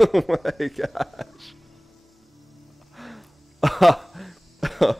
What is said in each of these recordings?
oh my gosh.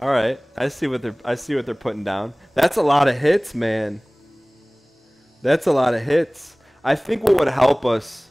All right, I see what they're I see what they're putting down. That's a lot of hits, man. That's a lot of hits. I think what would help us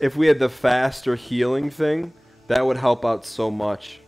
if we had the faster healing thing, that would help out so much.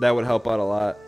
That would help out a lot.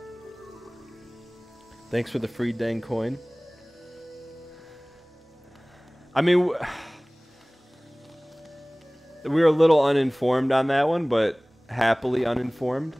Thanks for the free dang coin. I mean, we were a little uninformed on that one, but happily uninformed.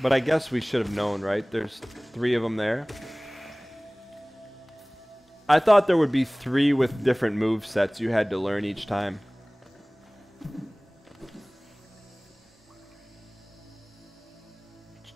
But I guess we should have known, right? There's three of them there. I thought there would be three with different move sets you had to learn each time.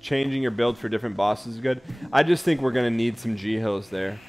Changing your build for different bosses is good. I just think we're going to need some G-Hills there.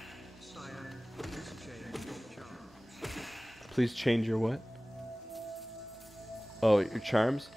Please change your what? Oh, your charms?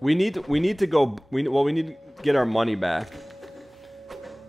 We need to, we need to go we well we need to get our money back.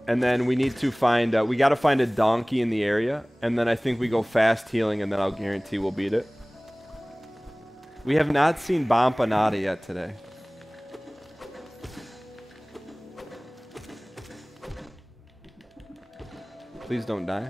And then we need to find uh, we got to find a donkey in the area and then I think we go fast healing and then I'll guarantee we'll beat it. We have not seen Bompanada yet today. Please don't die.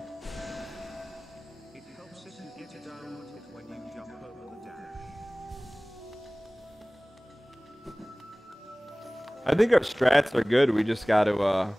I think our strats are good. We just got to uh,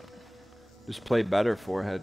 just play better forehead.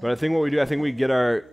But I think what we do, I think we get our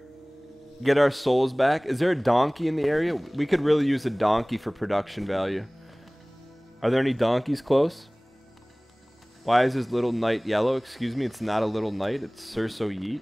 get our souls back. Is there a donkey in the area? We could really use a donkey for production value. Are there any donkeys close? Why is this little knight yellow? Excuse me, it's not a little knight. It's Cerso Yeet.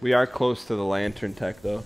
We are close to the lantern tech, though.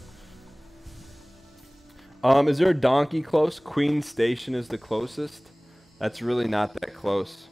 Um, is there a donkey close? Queen Station is the closest. That's really not that close.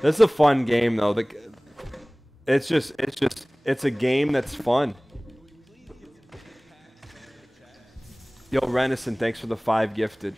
This is a fun game, though. The, it's just, it's just, it's a game that's fun. Yo, Renison, thanks for the five gifted.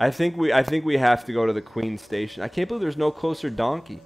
I think we I think we have to go to the Queen Station. I can't believe there's no closer donkey.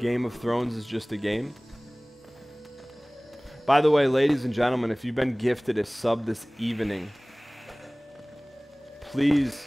Game of Thrones is just a game. By the way, ladies and gentlemen, if you've been gifted a sub this evening, please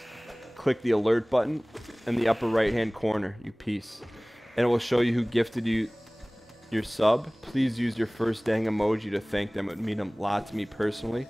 click the alert button in the upper right hand corner, you piece. And it will show you who gifted you your sub. Please use your first dang emoji to thank them. It would mean a lot to me personally.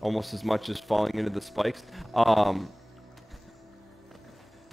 Almost as much as falling into the spikes. Um,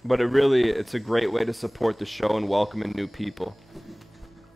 but it really, it's a great way to support the show and welcome in new people.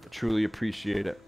I truly appreciate it.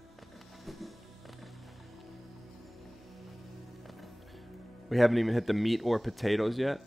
We haven't even hit the meat or potatoes yet.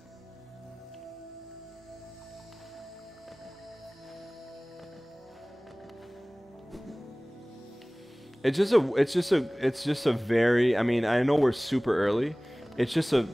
It's just a it's just a it's just a very I mean, I know we're super early. It's just a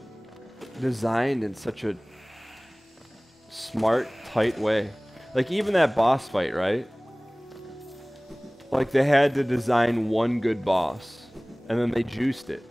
designed in such a smart, tight way. Like even that boss fight, right? Like they had to design one good boss and then they juiced it.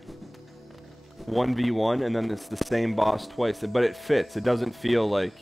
1v1 and then it's the same boss twice but it fits it doesn't feel like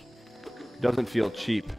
doesn't feel cheap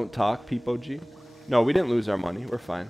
Don't talk, PeepOG. No, we didn't lose our money. We're fine.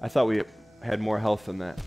I thought we had more health than that.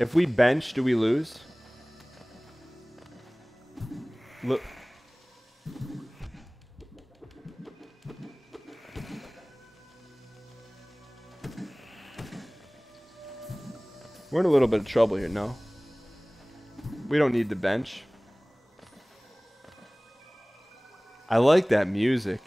If we bench, do we lose? Look. We're in a little bit of trouble here, no? We don't need the bench. I like that music.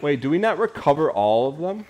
Wait, do we not recover all of them?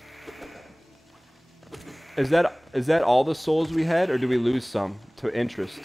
Is that is that all the souls we had, or do we lose some to interest?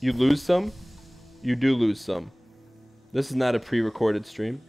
You lose some? You do lose some. This is not a pre-recorded stream.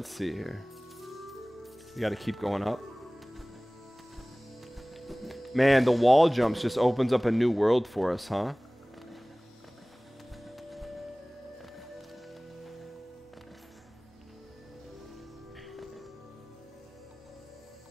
Let's see here. You gotta keep going up. Man, the wall jumps just opens up a new world for us, huh?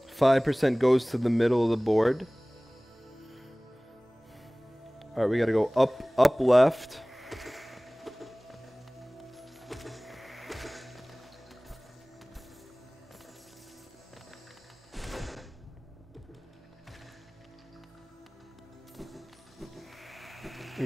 Five percent goes to the middle of the board. All right, we gotta go up, up left.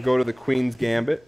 Go to the Queen's Gambit.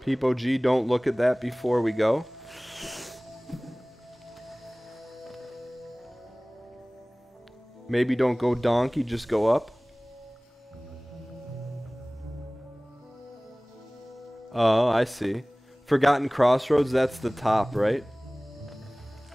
Peepo G, don't look at that before we go. Maybe don't go donkey, just go up. Oh, I see. Forgotten Crossroads, that's the top, right?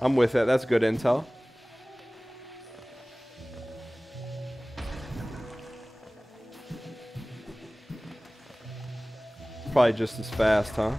I'm with it. That's good intel. Probably just as fast, huh?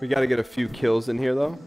We gotta get a few kills in here, though.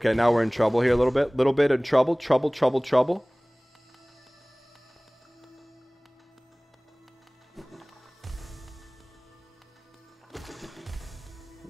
Okay, now we're in trouble here a little bit. Little bit of trouble, trouble, trouble, trouble.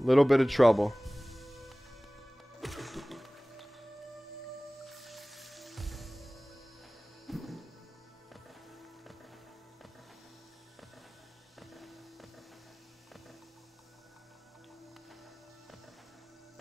Little bit of trouble.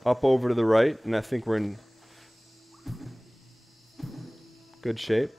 Up over to the right, and I think we're in good shape.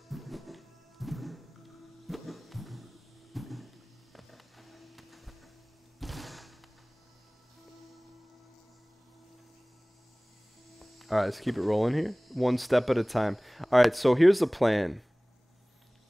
All right, let's keep it rolling here. One step at a time. All right, so here's the plan.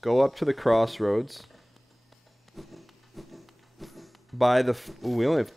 Go up to the crossroads. By the... Ooh, we only have...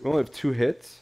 We only have two hits.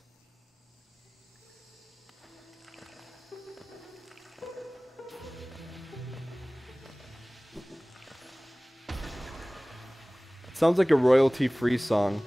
Sounds like a royalty-free song.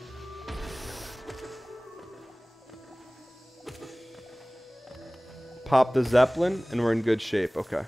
Pop the Zeppelin, and we're in good shape. Okay.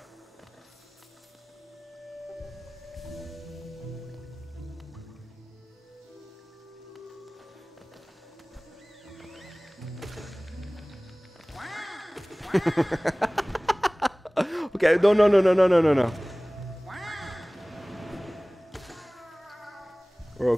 okay, no, no, no, no, no, no, no, no.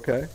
Okay.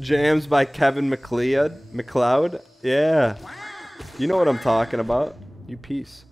Jams by Kevin MacLeod. MacLeod? Yeah. You know what I'm talking about. You piece.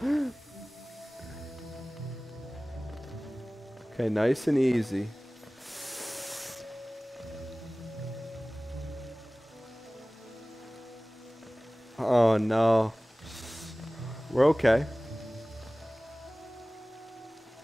okay, nice and easy. No. We're okay.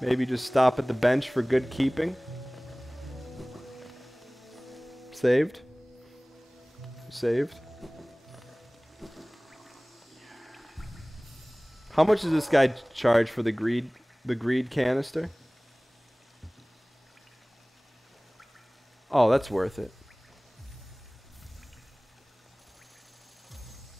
Maybe just stop at the bench for good keeping. Saved. saved. How much does this guy charge for the greed the greed canister? Oh, that's worth it.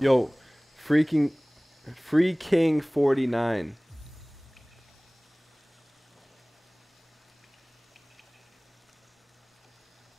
Yo, freaking Free King 49.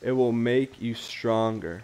It will make you stronger.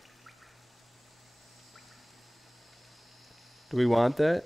Do we want that?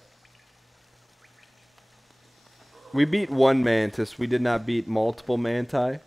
We beat one mantis. We did not beat multiple manti.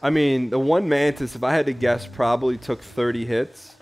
I mean, the one mantis, if I had to guess, probably took 30 hits.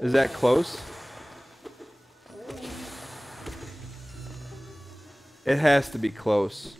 Is that close? It has to be close.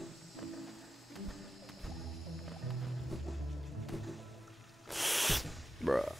Bruh.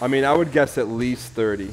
I mean, I would guess at least 30.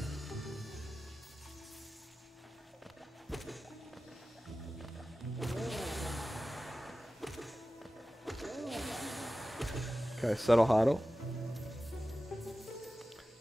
Okay, settle huddle.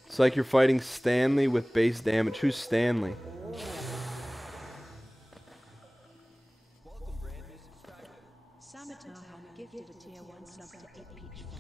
It's like you're fighting Stanley with base damage. Who's Stanley?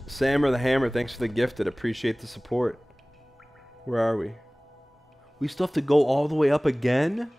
Sammer the Hammer, thanks for the gifted. Appreciate the support. Where are we? We still have to go all the way up again?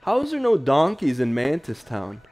How is there no donkeys in Mantis Town?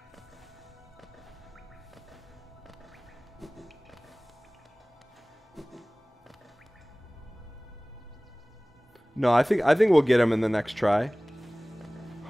No, I think I think we'll get him in the next try.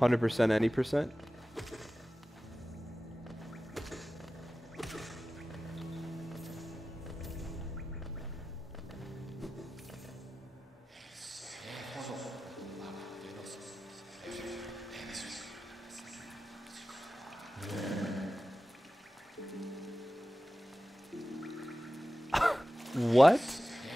100% any percent.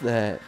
That?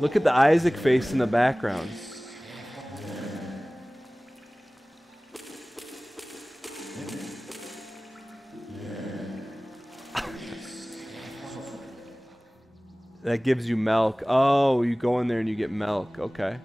Look at the Isaac face in the background. that gives you milk. Oh, you go in there and you get milk. Okay.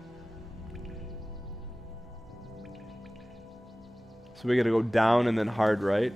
So we gotta go down and then hard right.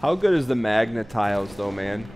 How good is the magnet tiles though, man?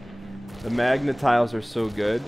The magnet tiles are so good.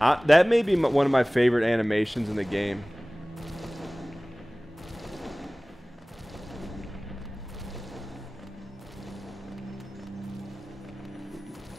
Uh, that may be one of my favorite animations in the game.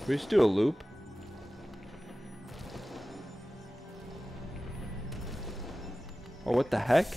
We just do a loop? Oh, what the heck?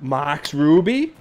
Mox Ruby?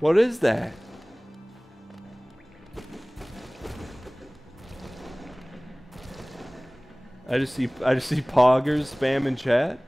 What is that? I just see I just see poggers spam in chat.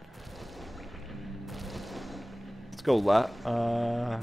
Let's go left. Uh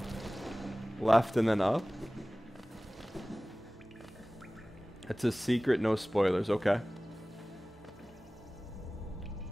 left and then up. It's a secret, no spoilers. Okay.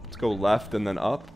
Let's go left and then up.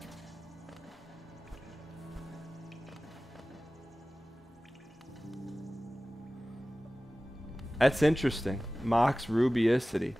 That's interesting. Mox Rubiicity.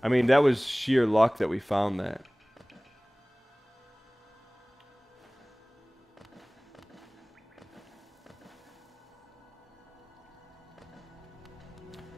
I mean, that was sheer luck that we found that.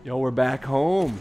Yo, we're back home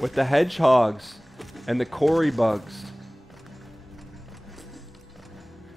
with the hedgehogs and the Cory bugs.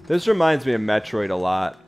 This reminds me of Metroid a lot.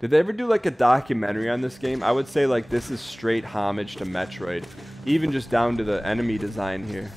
Did they ever do like a documentary on this game? I would say like this is straight homage to Metroid. Even just down to the enemy design here.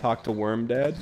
Talk to Worm Dad.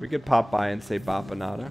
We could pop by and say Bapanada.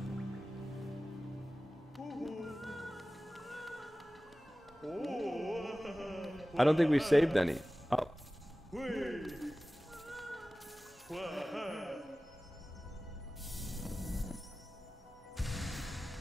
I don't think we saved any. Oh.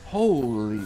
Holy.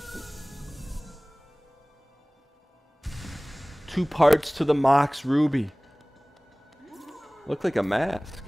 Two parts to the Mox Ruby. Look like a mask.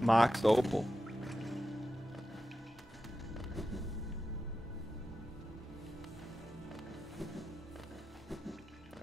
Mox Opal.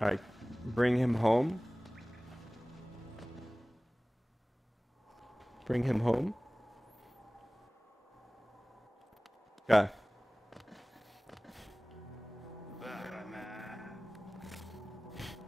Alright, bring him home. Bring him home. Okay.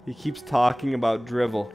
He keeps talking about drivel.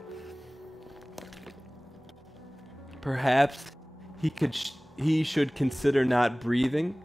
Perhaps he could sh he should consider not breathing.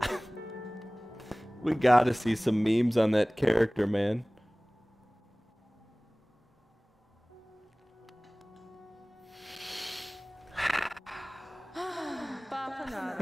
we got to see some memes on that character, man.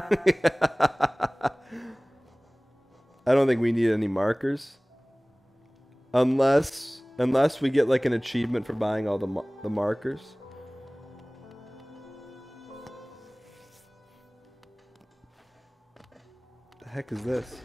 I don't think we need any markers. Unless unless we get like an achievement for buying all the mar the markers. The heck is this?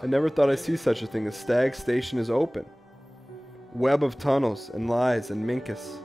I never thought I'd see such a thing. The Stag Station is open. Web of tunnels and lies and Minkus.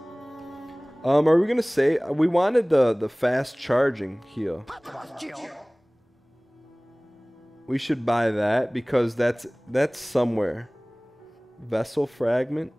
Um, are we gonna say we wanted the the fast charging here? We should buy that because that's that's somewhere. Vessel fragment.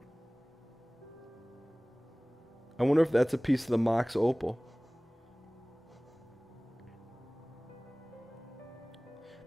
I wonder if that's a piece of the Mox Opal.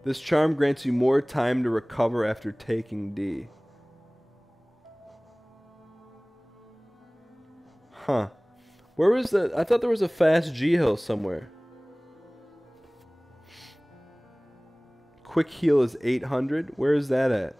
This charm grants you more time to recover after taking D. Huh. Where was the... I thought there was a fast G-Hill somewhere. Quick heal is 800. Where is that at?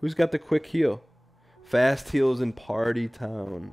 Who's got the quick heal? Fast heals in Party Town.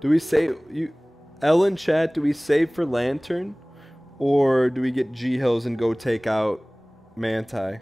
Do we save you Ellen chat, do we save for Lantern? Or do we get G Hills and go take out Manti?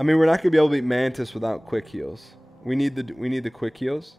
I mean, we're not gonna be able to beat Mantis without quick heals. We need the we need the quick heals.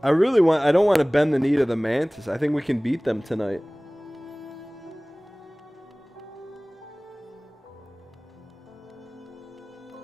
I really want. I don't want to bend the knee to the Mantis. I think we can beat them tonight.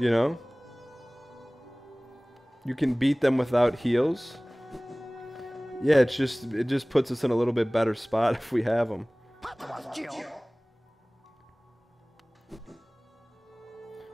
You know. You can beat them without heals. Yeah, it's just it just puts us in a little bit better spot if we have them.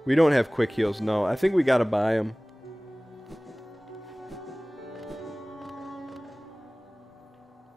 We don't have quick heals, no. I think we gotta buy them.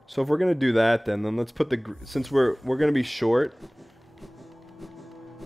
So if we're gonna do that, then then let's put the since we're we're gonna be short.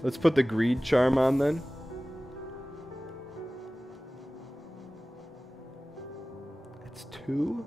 Let's put the greed charm on then. It's two.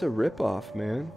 It's a ripoff, man.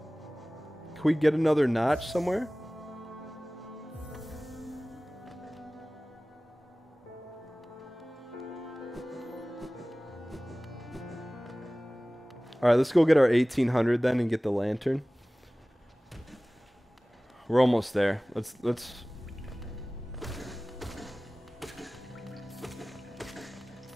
Can we get another notch somewhere? Alright, let's go get our 1800 then and get the lantern. We're almost there. Let's let's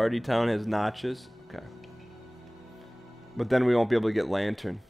Party Town has notches. Okay. But then we won't be able to get lantern.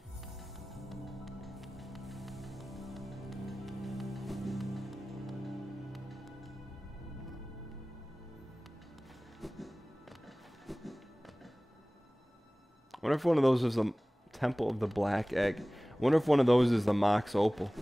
Wonder if one of those is the Temple of the Black Egg. Wonder if one of those is the Mox Opal.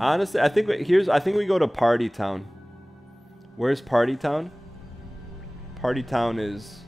Honestly, I think here's I think we go to Party Town. Where's Party Town? Party Town is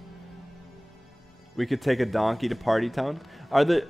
we could take a donkey to Party Town. Are the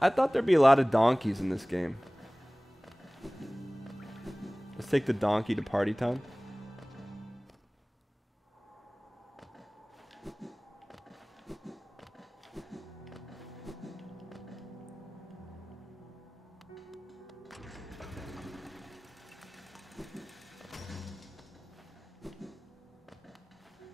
I thought there'd be a lot of donkeys in this game. Let's take the donkey to Party Town.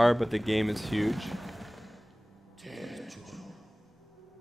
Are, but the game is huge.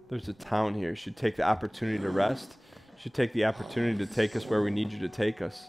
There's a town here. Should take the opportunity to rest. Should take the opportunity to take us where we need you to take us.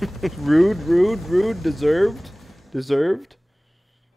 rude, rude, rude. Deserved. Deserved.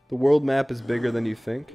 The world map is bigger than you think.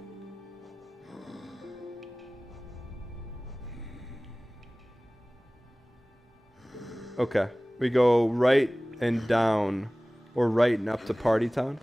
Okay. We go right and down, or right and up to Party Town.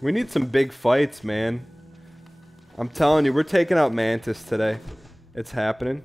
We need some big fights, man. I'm telling you, we're taking out Mantis today. It's happening.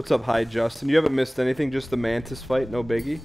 What's up, hi Justin? You haven't missed anything, just the Mantis fight, no biggie.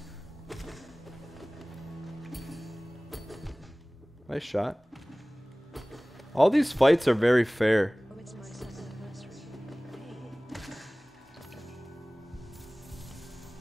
Nice shot. All these fights are very fair.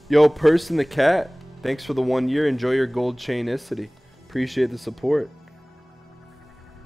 Yo, Person the Cat, thanks for the one year. Enjoy your gold chain, chainicity. Appreciate the support.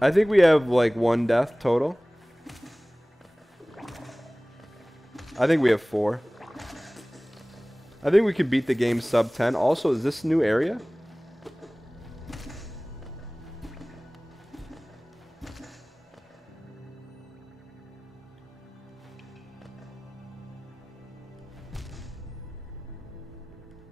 I think we have like one death total. I think we have four. I think we could beat the game sub 10. Also, is this new area?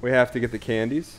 We have to get the candies.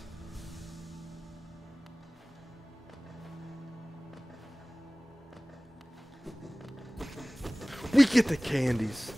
Get the candies.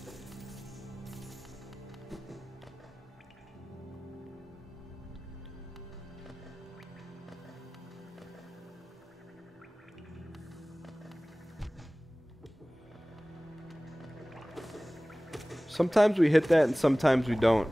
Sometimes we hit that and sometimes we don't.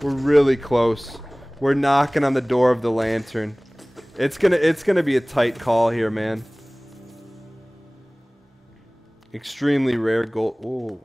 We're really close. We're knocking on the door of the lantern. It's gonna it's gonna be a tight call here, man. Extremely rare gold. Oh.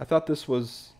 I thought this was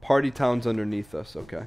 Party Town's underneath us, okay.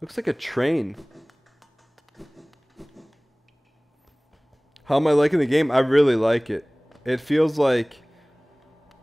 Looks like a train. How am I liking the game? I really like it. It feels like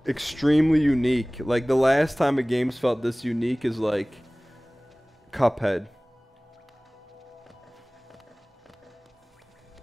extremely unique. Like the last time a game's felt this unique is like Cuphead.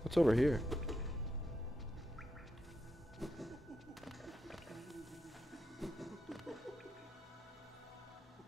What's over here?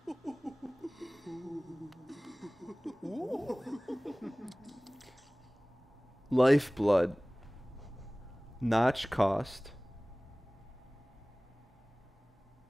Lifeblood notch cost,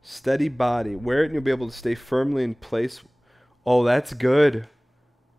steady body. Wear it and you'll be able to stay firmly in place. Oh, that's good.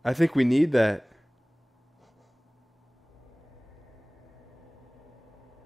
I think we need that.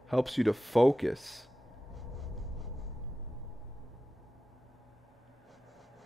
Helps you to focus.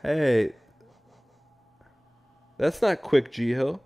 Hey, that's not quick G Hill.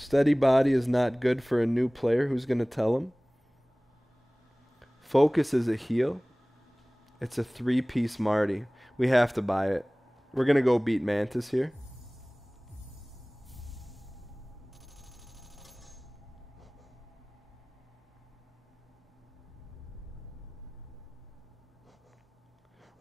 Steady body is not good for a new player. Who's going to tell him? Focus is a heal. It's a three piece Marty. We have to buy it. We're going to go beat Mantis here.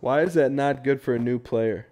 Why is that not good for a new player?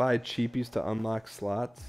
Buy cheapies to unlock slots.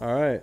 All right.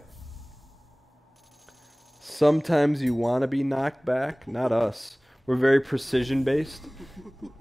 Sometimes you want to be knocked back, not us. We're very precision based.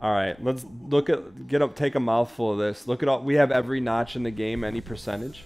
All right, let's look at get up take a mouthful of this. Look at all we have every notch in the game, any percentage.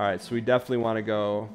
All right, so we definitely want to go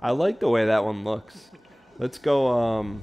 I like the way that one looks. Let's go um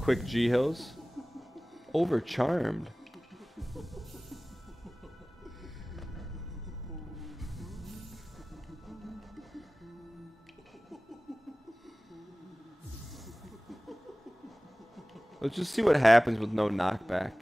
quick G hills. Over Let's just see what happens with no knockback.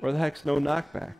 Where the heck's no knockback?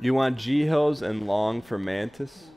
You want G Hills and long for Mantis?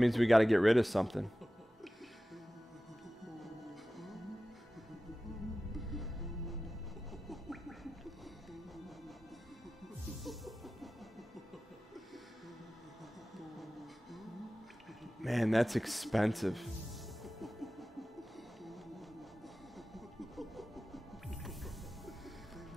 Means we got to get rid of something. Man, that's expensive.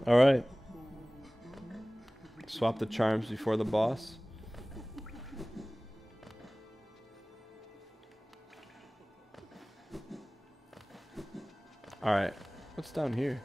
All right. Swap the charms before the boss. What's down here?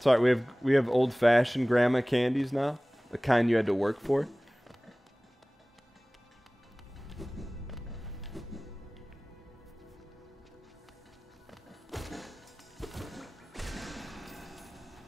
Sorry, we have we have old fashioned grandma candies now. The kind you had to work for.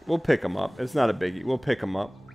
We'll pick them up. It's not a biggie. We'll pick them up.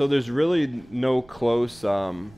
So there's really no close um,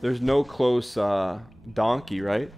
there's no close uh, donkey, right?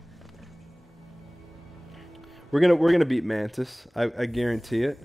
We're gonna we're gonna beat Mantis. I, I guarantee it.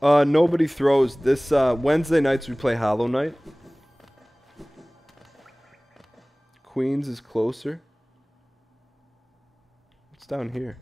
Uh, nobody throws this uh, Wednesday nights. We play Hollow Knight. Queens is closer. It's down here.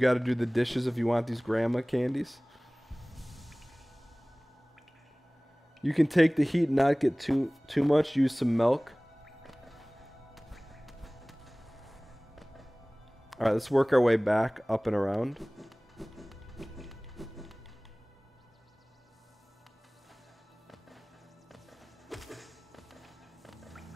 Got to do the dishes if you want these grandma candies. You can take the heat not get too too much. Use some milk. All right, let's work our way back up and around.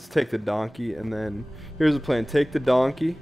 Let's take the donkey and then here's the plan. Take the donkey.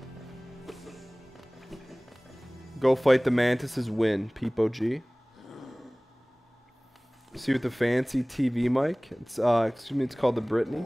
Go fight the mantises, win. Peepo G. See with the fancy TV mic. It's uh excuse me, it's called the Brittany.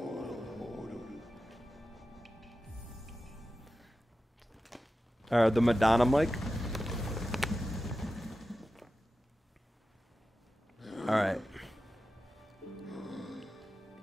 Uh, the Madonna mic.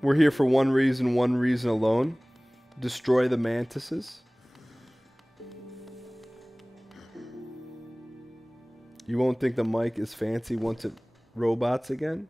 We're here for one reason, one reason alone. Destroy the mantises. You won't think the mic is fancy once it robots again.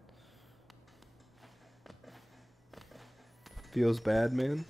Feels bad, man.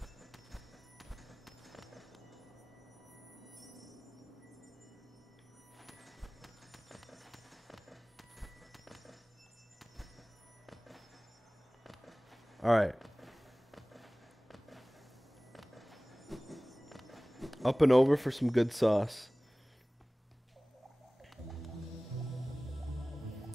And over for some good sauce.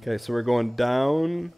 Okay, so we're going down.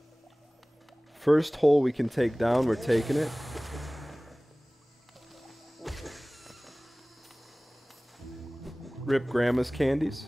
First hole we can take down, we're taking it. Rip grandma's candies.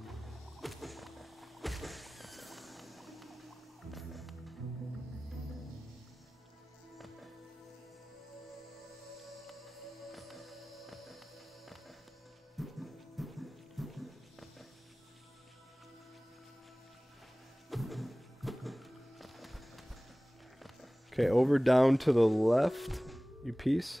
Down to the left, you piece.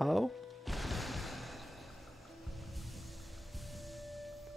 How?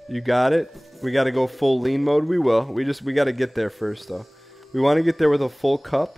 You got it? We got to go full lean mode? We will. We just, we got to get there first though. We want to get there with a full cup.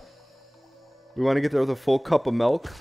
We want to get there with a full cup of milk.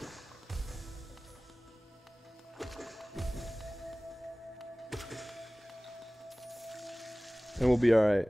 And we'll be alright.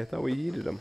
I thought we yeeted them.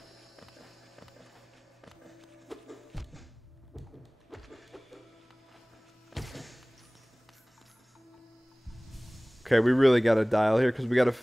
Okay, we really got to dial here because we got to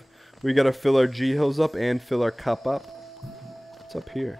we got to fill our G heals up and fill our cup up. What's up here?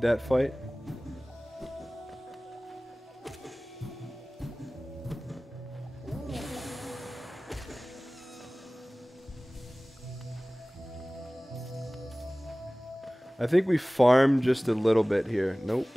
That fight. I think we farm just a little bit here. Nope.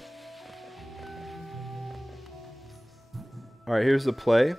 Alright, here's the play.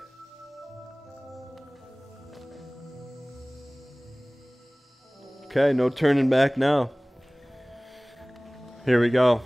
Okay, no turning back now. Here we go.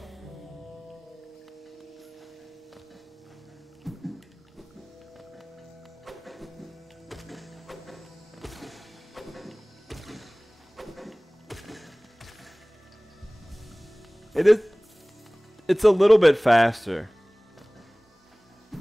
It is it's a little bit faster.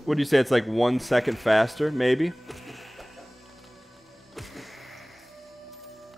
Would you say it's like one second faster, maybe?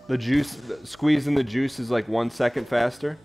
The juice, squeezing the juice is like one second faster.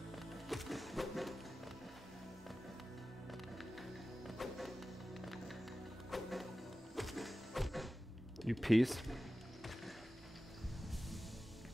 Piece.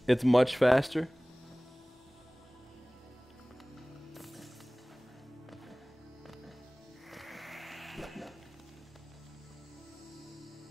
It's much faster.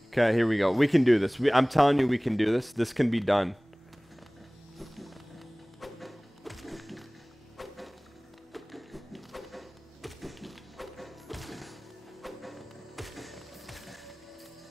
Okay, here we go. We can do this. We, I'm telling you, we can do this. This can be done.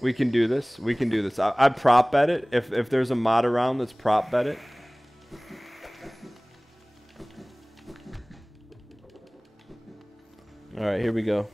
We can do this. We can do this. I, I'd prop bet it. If, if there's a mod around, let's prop bet it. All right, here we go.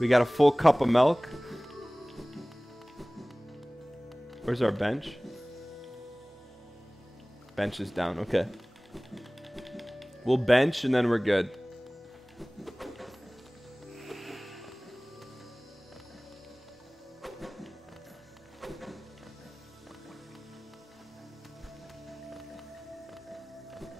We got a full cup of milk. Where's our bench? Bench is down. Okay. We'll bench and then we're good.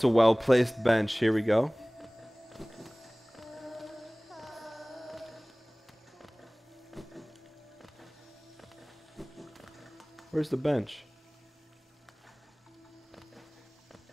That's a well-placed bench. Here we go. Where's the bench?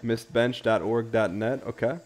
Missedbench.org.net. Okay.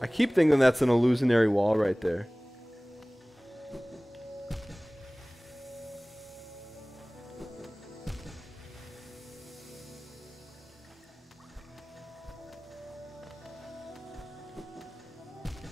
I keep thinking that's an illusionary wall right there.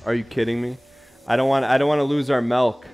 Are you kidding me? I don't want I don't want to lose our milk.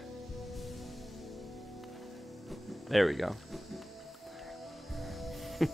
There we go.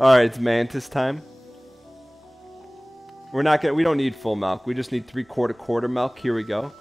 All right, it's mantis time. We're not gonna. We don't need full milk. We just need three quarter quarter milk. Here we go.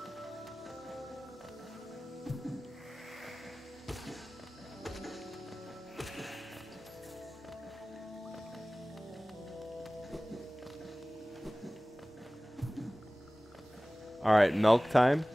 Right, milk time.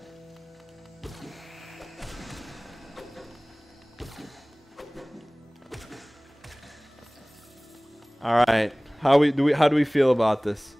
All right. How we do we how do we feel about this?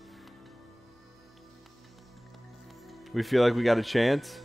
We feel like we got a chance.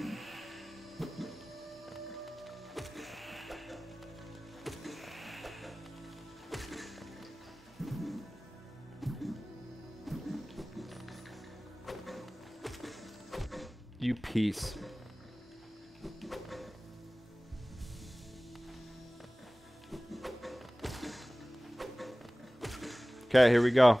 Go.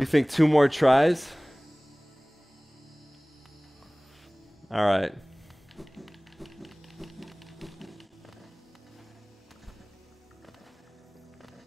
You think two more tries? All right.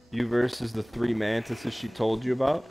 You versus the three mantises she told you about?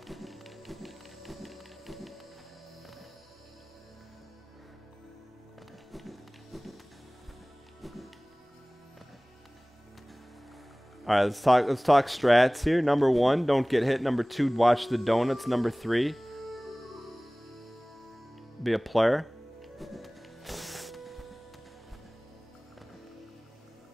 Right, let's talk. Let's talk strats here. Number one, don't get hit. Number two, watch the donuts. Number three, be a player.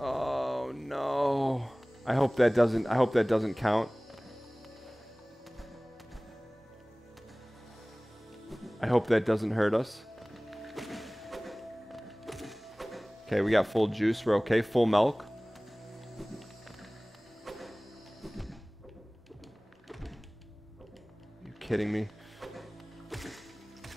Oh no! I hope that doesn't. I hope that doesn't count. I hope that doesn't hurt us. Okay, we got full juice. We're okay. Full milk. You kidding me?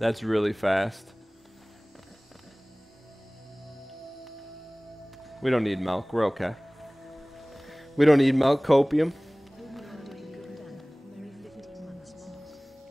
That's really fast. We don't need milk. We're okay. We don't need milk. Copium.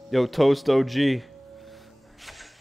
Yo, Toast OG.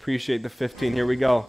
Appreciate the 15. Here we go.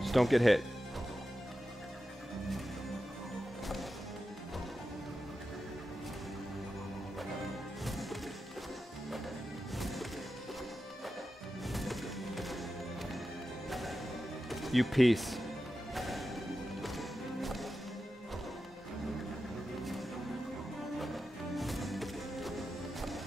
Just don't get hit. You piece.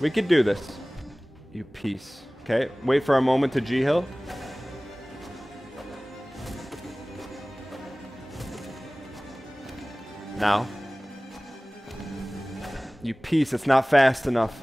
We could do this. Piece. Okay, wait for a moment to G-heal. Now. You piece, it's not fast enough.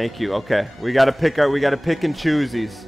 Thank you. Okay, we gotta pick our. We gotta pick and choose these.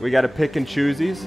We gotta pick and choose these.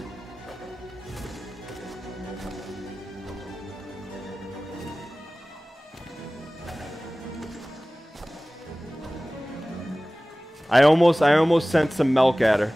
I almost, I almost sent some milk at her.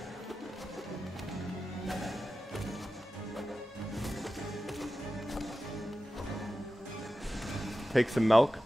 Take some milk.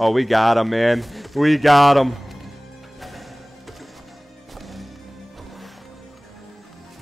Oh, we got him, man. We got him.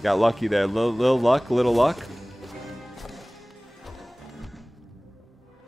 Got lucky there. Little, little luck, little luck.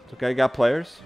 It's okay, got players.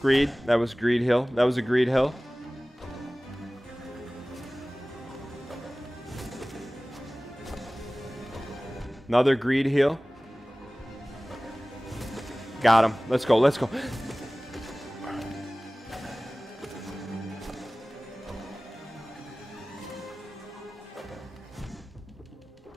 Greed. That was Greed heal. That was a Greed heal. Another greed heal. Got him. Let's go. Let's go.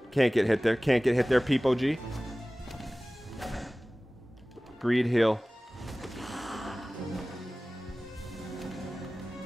Can't get hit there. Can't get hit there, Peepo G. Greed heal.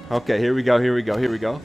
Okay, here we go. Here we go. Here we go.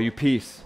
Oh, you peace.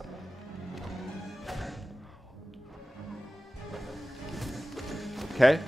Okay.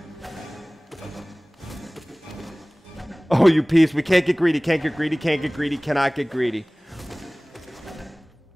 Oh, you peace. We can't get greedy. Can't get greedy. Can't get greedy. Cannot get greedy.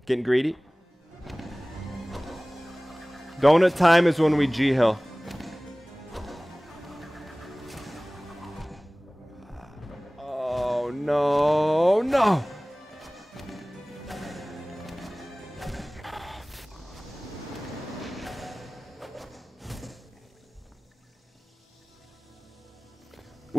Getting greedy. Donut time is when we G-heal.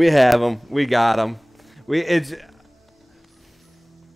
We have them. We got them. We it's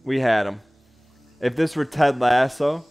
we had them. If this were Ted Lasso,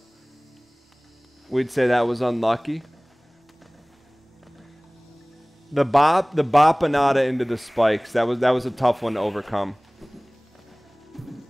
we'd say that was unlucky. The bop, the bopanada into the spikes. That was that was a tough one to overcome.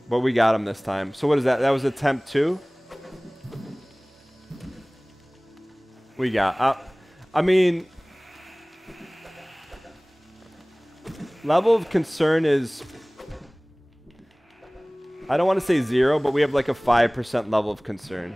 But we got him this time. So what is that? That was attempt two. We got. Uh, I mean, Level of concern is... I don't want to say zero, but we have like a 5% level of concern.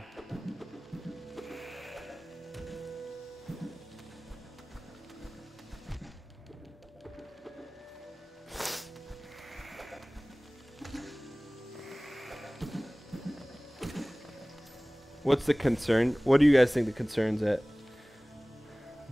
What's the concern? What do you guys think the concern's at?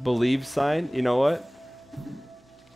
Believe sign? You know what?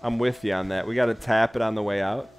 I'm with you on that. We got to tap it on the way out.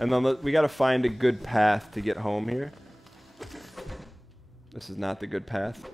And then we got to find a good path to get home here. This is not the good path.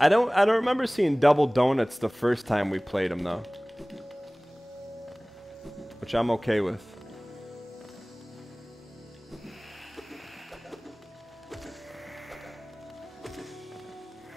I don't I don't remember seeing double donuts the first time we played them though which I'm okay with.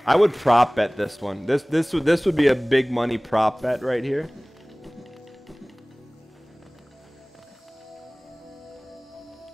I would prop bet this one. This this would this would be a big money prop bet right here.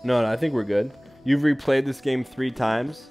No, no, I think we're good. You've replayed this game three times.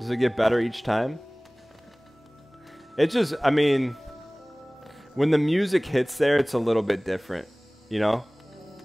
Does it get better each time? It just, I mean, when the music hits there, it's a little bit different. You know,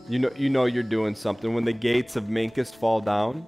you know, you know you're doing something. When the gates of Minkist fall down.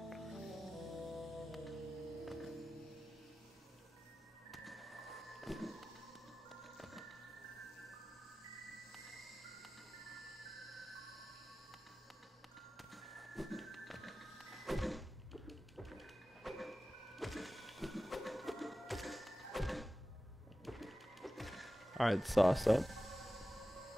Alright, sauce up.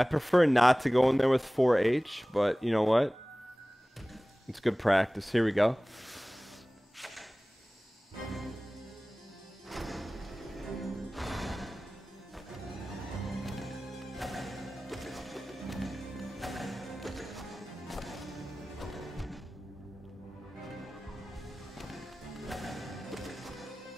I prefer not to go in there with 4H, but you know what? It's good practice. Here we go.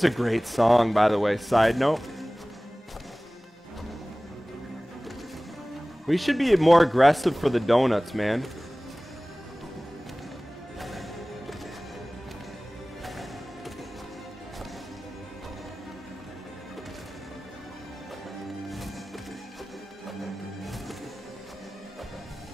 Is a great song, by the way. Side note. We should be more aggressive for the donuts, man.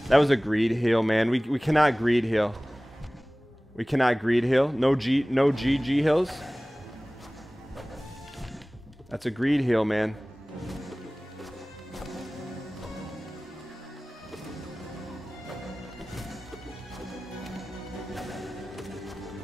That was a greed heal, man. We, we cannot greed heal. We cannot greed heal. No G no GG heals. That's a greed heal, man.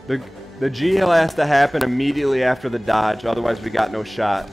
The, the G heal has to happen immediately after the dodge, otherwise we got no shot.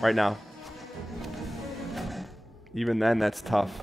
Right now. Even then, that's tough.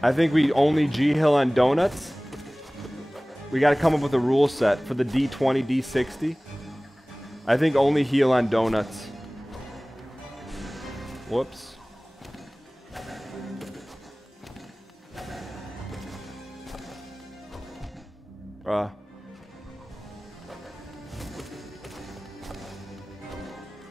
I think we only G heal on donuts. We got to come up with a rule set for the D20, D60. I think only heal on donuts. Whoops. Uh.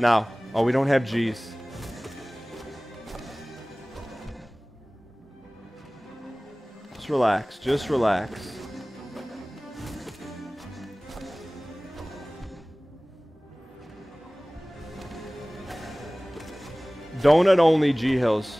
Now. Oh, we don't have G's. Relax. Just relax. Donut only G Heals.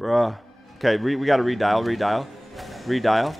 Bruh. Okay, we gotta redial, redial. Redial.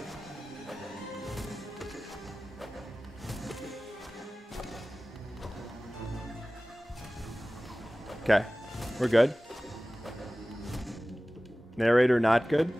Okay. We're good. Narrator not good.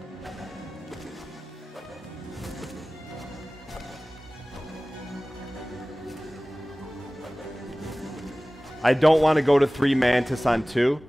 I don't want to go to three Mantis on two.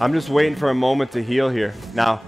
I'm just waiting for a moment to heal here. Now.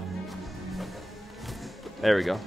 There we go.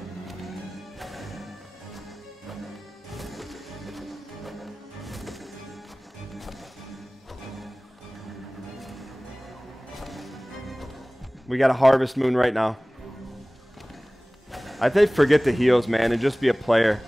We got a Harvest Moon right now. I think forget the heals, man, and just be a player.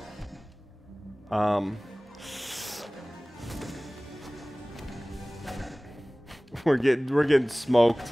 Um, we're getting we're getting smoked.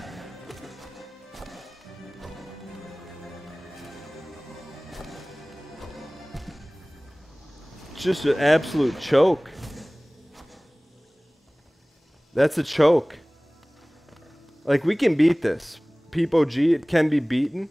just an absolute choke. That's a choke. Like we can beat this. Peep G, it can be beaten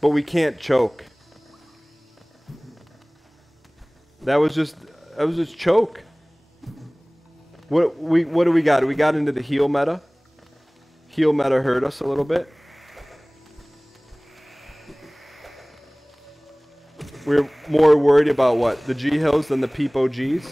but we can't choke. That was just that was just choke. What we what do we got? We got into the heal meta. Heal meta hurt us a little bit. We're more worried about what? The G heals than the Peep Gs?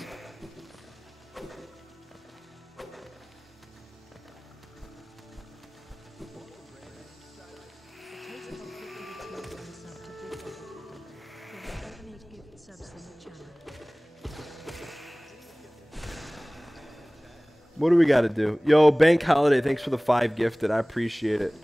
What do we got to do? Yo, Bank Holiday, thanks for the five gifted. I appreciate it.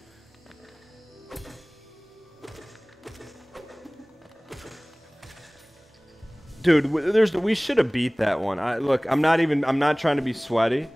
Dude, there's we should have beat that one. I look, I'm not even I'm not trying to be sweaty.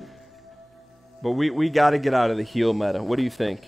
But we we got to get out of the heal meta. What do you think?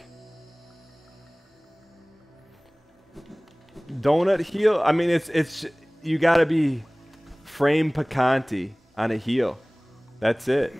Donut heal? I mean, it's it's you got to be frame Picanti on a heal. That's it.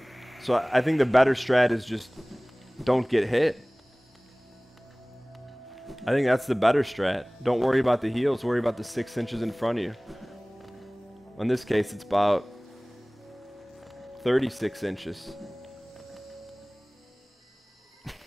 So I think the better strat is just don't get hit. I think that's the better strat. Don't worry about the heals. worry about the six inches in front of you. In this case, it's about 36 inches.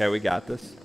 Okay, we got this.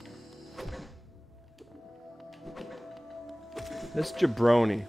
This jabroni.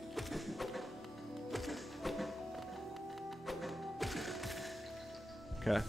Okay.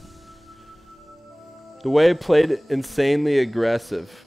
The way played insanely aggressive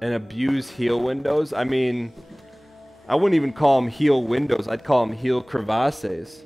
and abuse heal windows, I mean, I wouldn't even call them heal windows. I'd call them heal crevasses.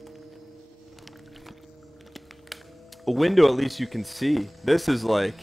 A window at least you can see. This is like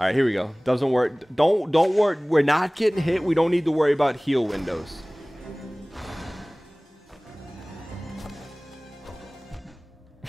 all right, here we go. Doesn't work. Don't don't worry. We're not getting hit. We don't need to worry about heal windows.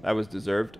that was deserved.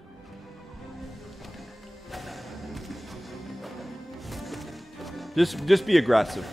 Just just be aggressive.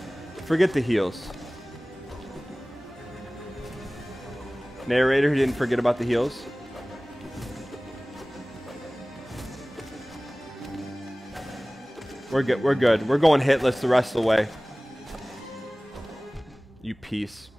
Forget the heals. Narrator, he didn't forget about the heals. We're good. We're good. We're going hitless the rest of the way. You piece.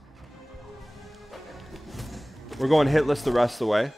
We're going hitless the rest of the way.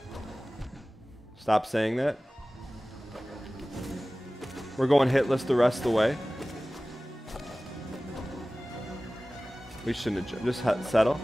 Stop saying that. We're going hitless the rest of the way. We shouldn't have just settle.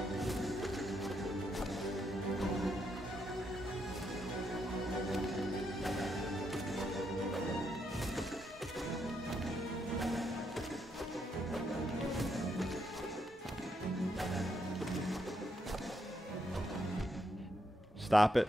Stop it.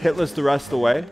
Hitless the rest of the way.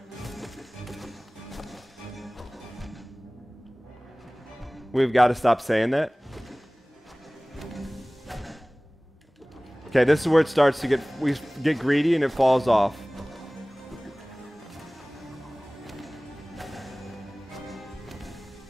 We've got to stop saying that. Okay, this is where it starts to get we get greedy and it falls off.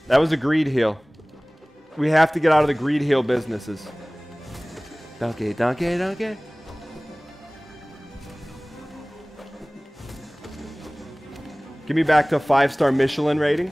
That was a greed heal. We have to get out of the greed heal businesses. Donkey, donkey, donkey. Give me back to five-star Michelin rating.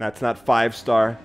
That's not five star.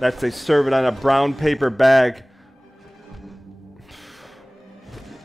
That's they serve it on a brown paper bag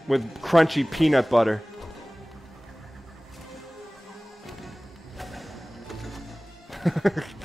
with crunchy peanut butter.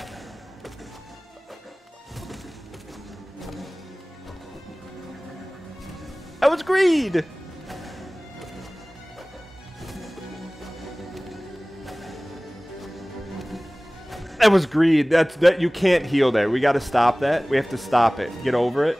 That was greed. That's that you can't heal there. We got to stop that. We have to stop it. Get over it.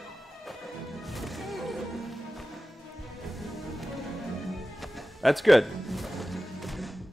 That's good.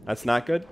That's not good.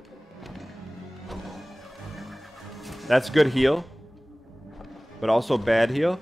That's good heal. But also bad heal.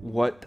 What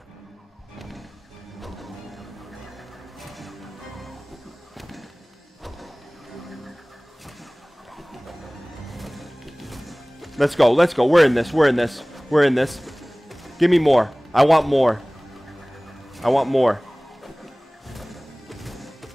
Let's go. Let's go. We're in this. We're in this. We're in this. Give me more. I want more. I want more.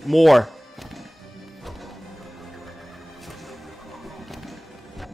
More.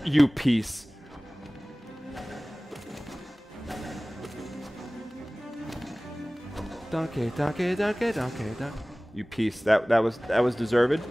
You piece. Donkey, donkey, donkey, donkey, donkey. You piece. That that was that was deserved.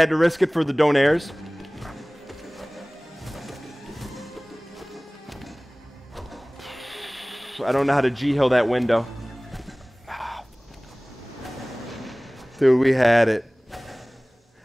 Had to risk it for the donaires. I don't know how to G-heal that window. Dude, we had it.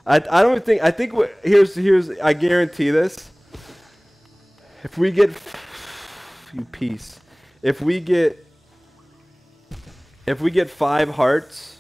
I, I don't think, I think, here's, here's, I guarantee this. If we get, you piece. If we get, if we get five hearts,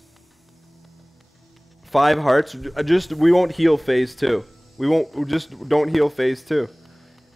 five hearts. Uh, just we won't heal phase two. We won't. We just don't heal phase two.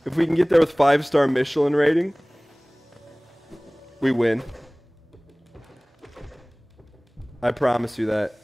If we can get there with five star Michelin rating, we win. I promise you that.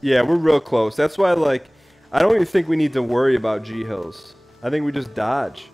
Yeah, we're real close. That's why, like, I don't even think we need to worry about G heals. I think we just dodge.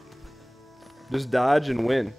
Just dodge and win.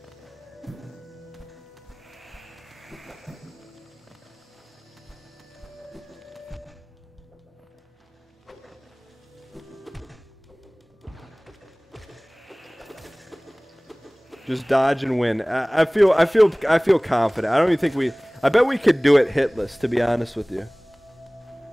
Just dodge and win. I, I, feel I feel I feel confident. I don't even think we I bet we could do it hitless to be honest with you.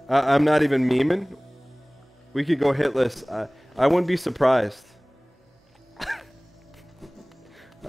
I, am not even memeing. We could go hitless. I, I wouldn't be surprised. I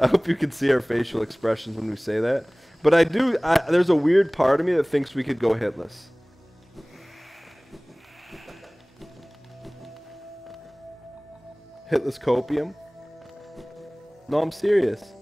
hope you can see our facial expressions when we say that. But I do I, there's a weird part of me that thinks we could go hitless. Hitless copium. No, I'm serious.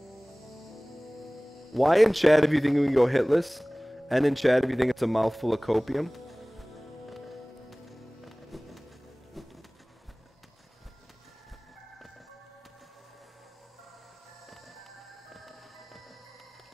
Why in chat if you think we can go hitless? And in chat if you think it's a mouthful of copium?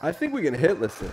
I think we can hitless it.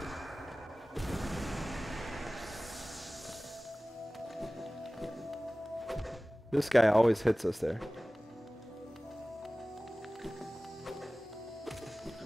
This guy always hits us there.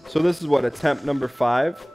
So this is what, attempt number five?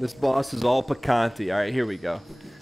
This boss is all Picanti. All right, here we go.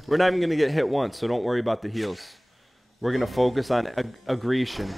We're not even going to get hit once, so don't worry about the heals. We're going to focus on ag aggression.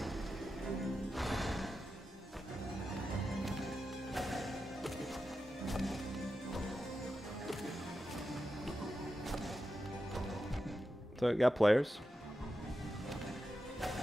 So we got players.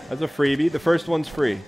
That's a freebie. The first one's free.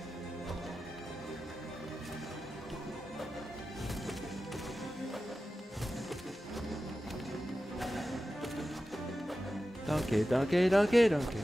Donkey, donkey, donkey, donkey.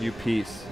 You piece.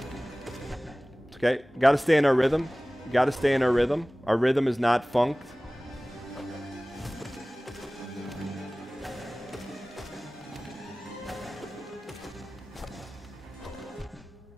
Okay, gotta stay in our rhythm. Gotta stay in our rhythm. Our rhythm is not funked.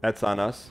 That's on us.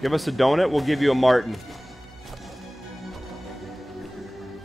Give us a donut, we'll give you a Martin.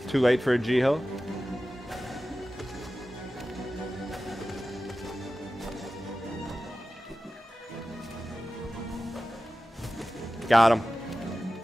Too late for a G-heal? Got him.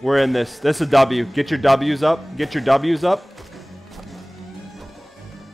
We're in this. This is a W. Get your W's up. Get your W's up.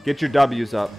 Get your W's up.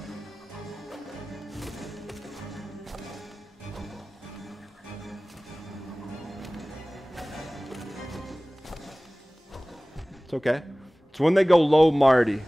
It's okay. It's when they go low Marty.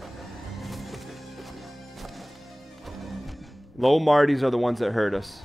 Low Martys are the ones that hurt us.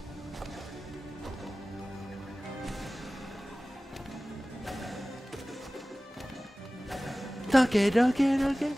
Donkey, donkey, donkey.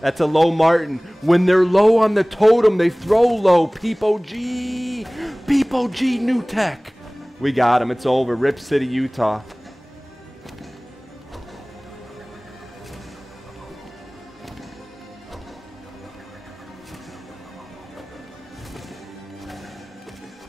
That's a low Martin. When they're low on the totem, they throw low. Peepo G. Peepo G New Tech. We got him. It's over. Rip City, Utah.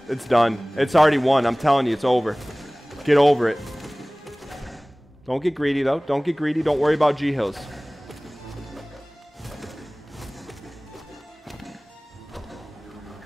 It's done. It's already won. I'm telling you, it's over. Get over it. Don't get greedy, though. Don't get greedy. Don't worry about G-heals.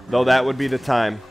Though that would be the time.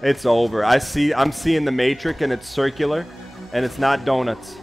It's over. I see. I'm seeing the matrix, and it's circular, and it's not donuts.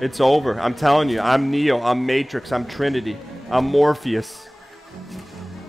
It's over. I'm telling you. I'm Neo. I'm Matrix. I'm Trinity. I'm Morpheus.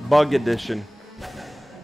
Bug edition.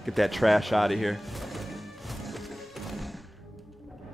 Get that trash out of here.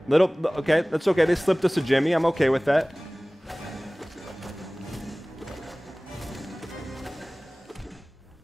Little, okay, that's okay. They slipped us a Jimmy. I'm okay with that.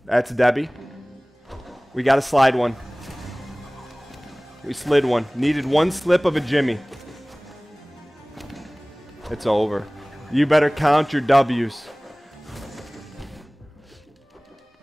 That's Debbie. We got to slide one. We slid one. Needed one slip of a Jimmy. It's over. You better count your W's.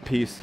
Peace.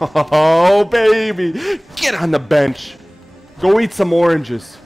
Oh, baby. Get on the bench. Go eat some oranges.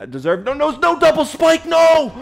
I deserve no no no double spike no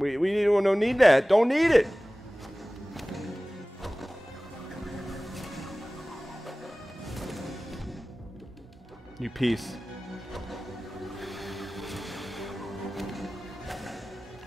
We we need, don't need that. Don't need it. You piece.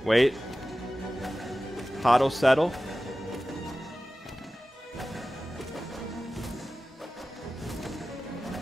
Wait. Hot'll settle.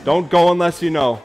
Don't go unless you know.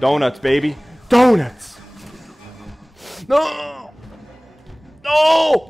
Donuts, baby. Donuts! No! No!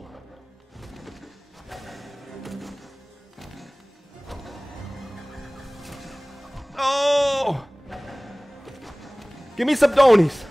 Give me some donies.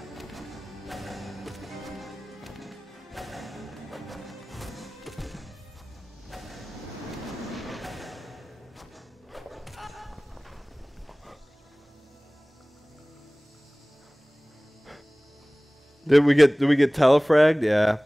Did we get did we get telefragged? Yeah.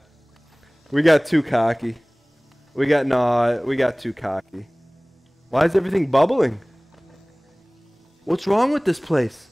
We got too cocky. We got nah, we got too cocky. Why is everything bubbling? What's wrong with this place?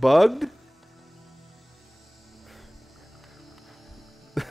Bugged?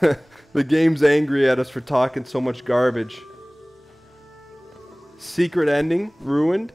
the game's angry at us for talking so much garbage. Secret ending ruined.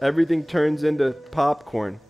Everything turns into popcorn.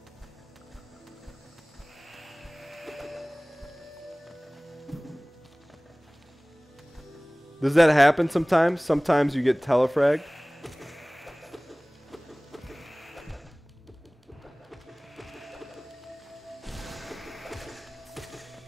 Does that happen sometimes? Sometimes you get telefragged.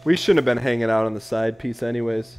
We shouldn't have been hanging out on the side piece anyways.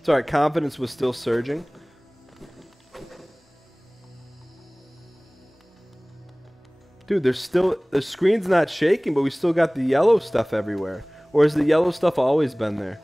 It's alright, confidence was still surging. Dude, there's still, the screen's not shaking, but we still got the yellow stuff everywhere. Or has the yellow stuff always been there?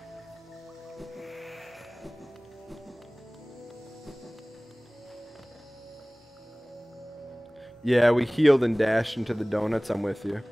Yeah, we healed and dashed into the donuts. I'm with you.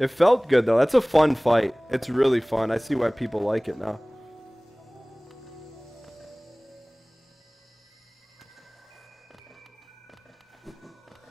It felt good, though. That's a fun fight. It's really fun. I see why people like it now.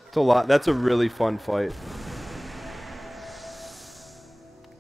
It's a lot. That's a really fun fight.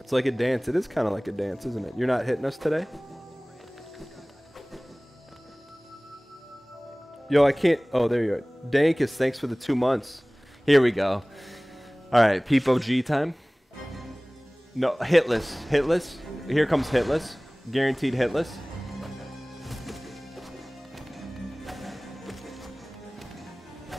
It's like a dance. It is kind of like a dance, isn't it? You're not hitting us today? Yo, I can't. Oh, there you are. Dankus, thanks for the two months. Here we go. All right, Peepo G time. No, hitless. Hitless. Here comes hitless. Guaranteed hitless.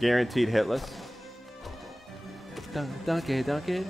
Guaranteed hitless. Dunk, dunk it, dunk it.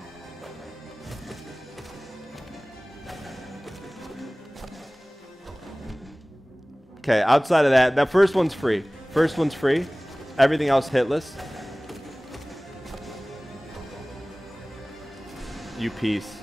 Okay, outside of that, that first one's free. First one's free. Everything else hitless. You piece.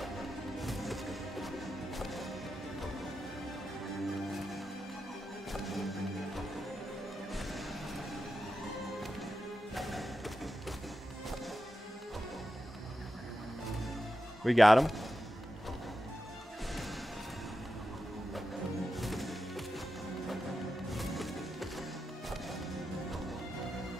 We got him.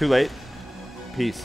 Too late. Peace.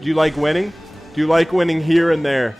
Do you like winning? Do you like winning here and there?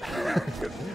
All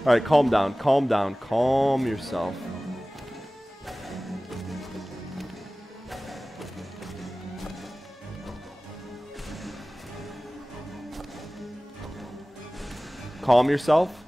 right, calm down. Calm down. Calm yourself. Calm yourself.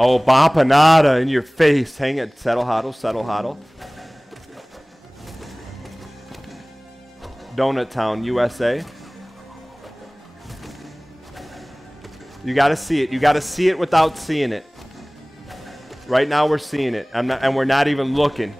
Oh, Bapanada in your face. Hang it. Settle huddle, settle huddle. Donut Town, USA. You got to see it. You got to see it without seeing it. Right now we're seeing it. Not, and we're not even looking.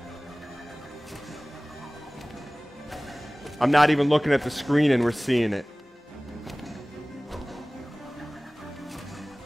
I'm not even looking at the screen and we're seeing it.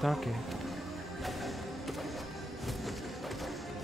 Okay.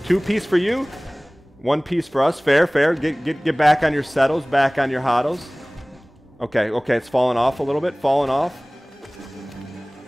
Two piece for you. One piece for us. Fair, fair. Get, get, get back on your settles, back on your hoddles. Okay, okay, it's falling off a little bit. Falling off.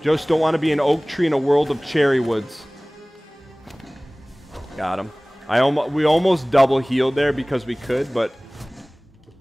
Just don't want to be an oak tree in a world of cherry woods. Got him. I almost, we almost double healed there because we could, but...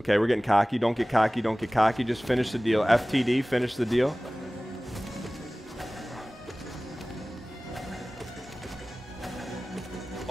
Okay, we're getting cocky. Don't get cocky. Don't get cocky. Just finish the deal. FTD, finish the deal.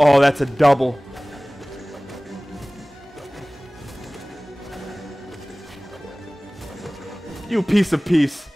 Oh, that's a double. You piece of piece.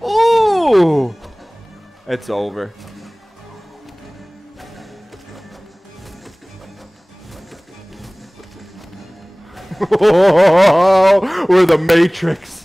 Oh! It's over. We're the Matrix.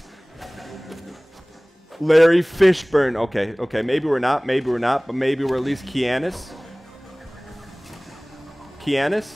Larry Fishburne. Okay, okay. Maybe we're not. Maybe we're not. But maybe we're at least Kianis. Kianis.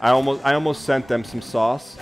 I almost, I almost sent them some sauce.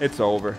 It's over.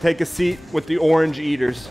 Take a seat with the orange eaters.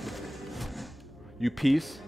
You piece.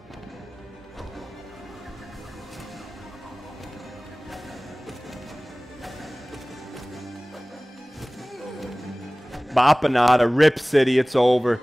Bapanada, Rip City, it's over.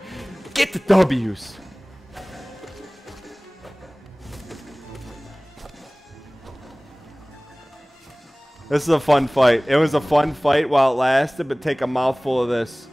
Get the W's. This is a fun fight. It was a fun fight while it lasted, but take a mouthful of this.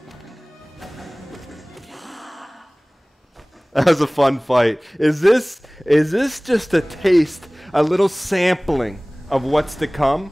That was a fun fight. Is this is this just a taste, a little sampling of what's to come?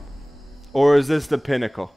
Or is this the pinnacle?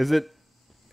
Is it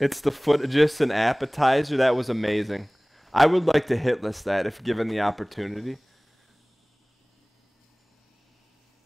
it's the foot just an appetizer? That was amazing. I would like to hit list that if given the opportunity.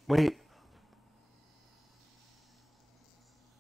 Wait.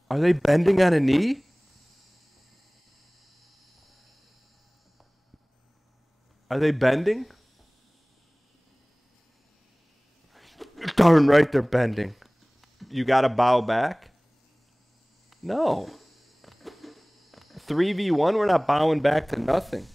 Are they bending on a knee? Are they bending? Darn right they're bending. You got to bow back? No. 3v1, we're not bowing back to nothing.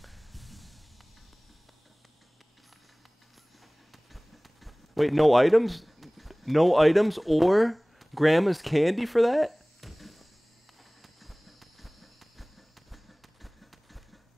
Wait, no items? No items or grandma's candy for that?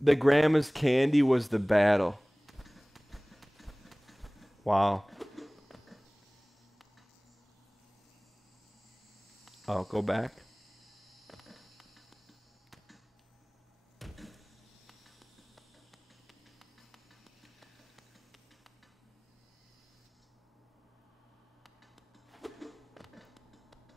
The grandma's candy was the battle. Wow. I'll go back.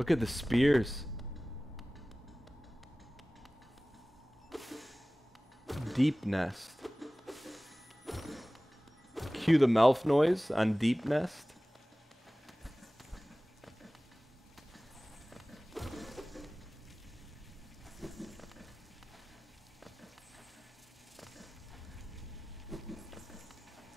Look at the spears. Deep Nest. Cue the mouth noise on Deep Nest.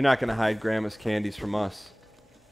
You're not going to hide Grandma's candies from us.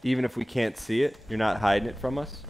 Even if we can't see it, you're not hiding it from us.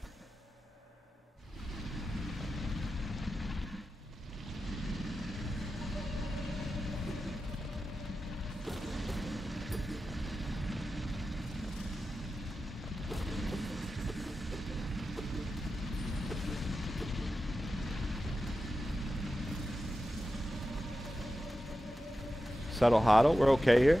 We're okay here.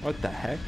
What the heck?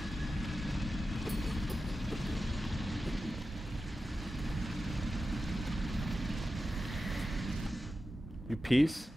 You peace?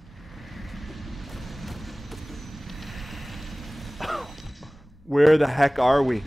Where the heck are we?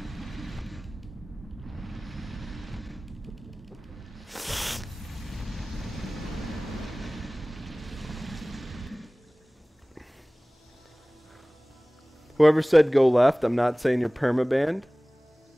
Whoever said go left, I'm not saying you're permabanned,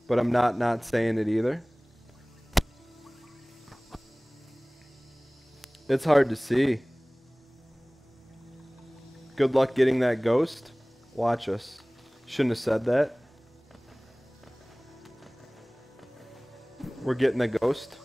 but I'm not not saying it either. It's hard to see. Good luck getting that ghost. Watch us. Shouldn't have said that. We're getting a ghost.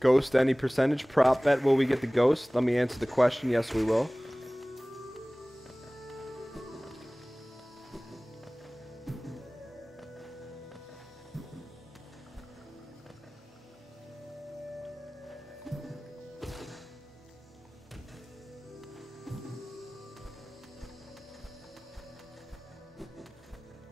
Ghost, any percentage prop bet? Will we get the ghost? Let me answer the question. Yes, we will.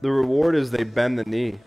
The reward is they bend the knee.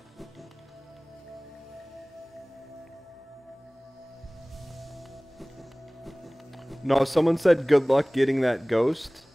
No, someone said good luck getting that ghost.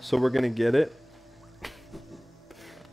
So we're gonna get it.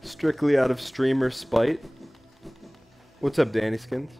Strictly out of streamer spite. What's up, Danny Skins?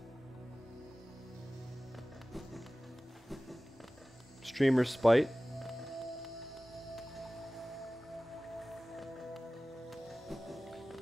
Streamer spite.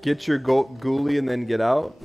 Get your go ghoulie and then get out.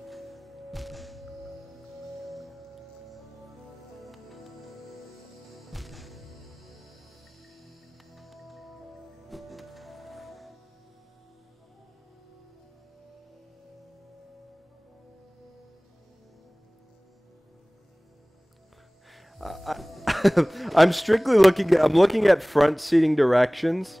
I'm strictly looking at, I'm looking at front seating directions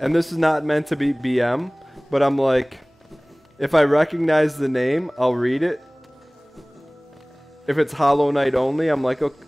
and this is not meant to be BM, but I'm like if I recognize the name, I'll read it. If it's Hollow Knight only, I'm like, okay.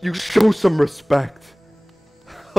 You show some respect.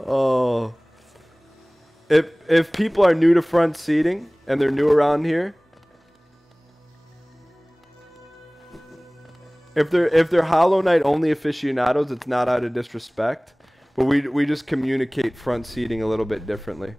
oh. If if people are new to front seating and they're new around here, if they're if they're Hollow Knight only aficionados, it's not out of disrespect, but we we just communicate front seating a little bit differently.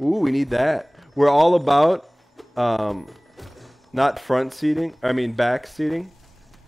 Ooh, we need that. We're all about um, not front seating. I mean back seating,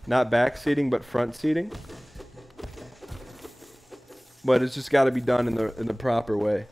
not back seating, but front seating. But it's just got to be done in the in the proper way.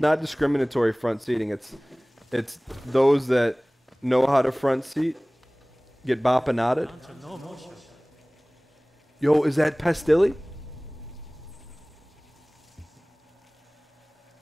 Not discriminatory front seating. It's it's those that know how to front seat get boppinated. Yo, is that Pastilli?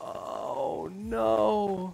Oh no.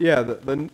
Yeah, the, the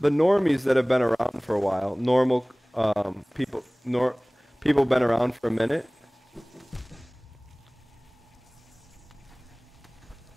the normies that have been around for a while, normal um, people, nor people been around for a minute.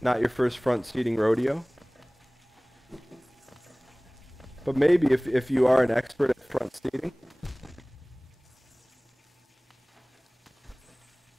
Not your first front seating rodeo. But maybe if, if you are an expert at front seating,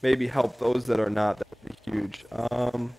maybe help those that are not. That would be huge. Um,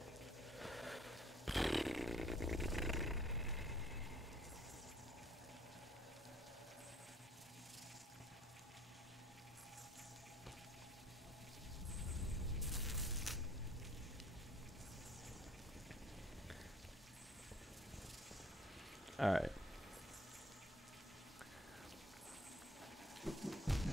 All right.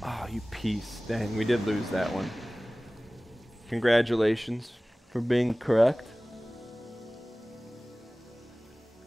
Oh, you piece. Dang, we did lose that one. Congratulations for being correct.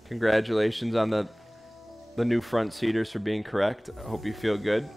Congratulations on the the new front seaters for being correct. I hope you feel good.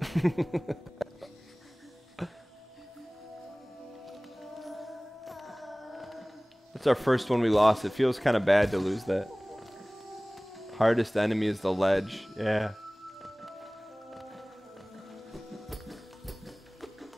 That's our first one we lost. It feels kind of bad to lose that. Hardest enemy is the ledge. Yeah.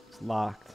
It's locked.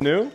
New?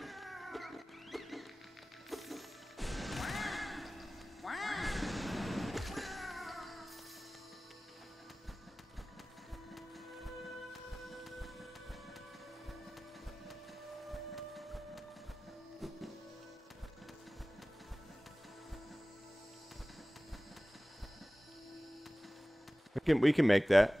Can we can make that.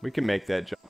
We can make that jump.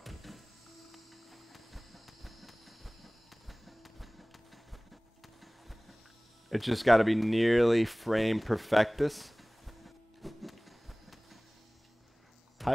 It's just got to be nearly frame perfectus.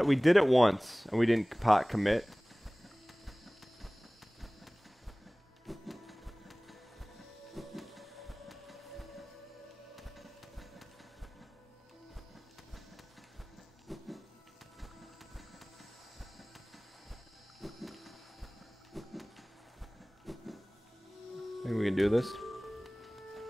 we did it once and we didn't pot commit. Think we can do this.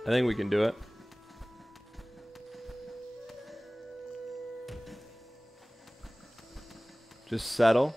I think we can do it. Just settle.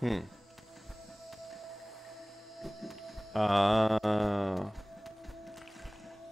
Hmm. Uh,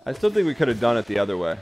I still think we could have done it the other way.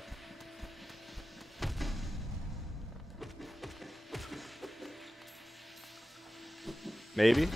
Maybe.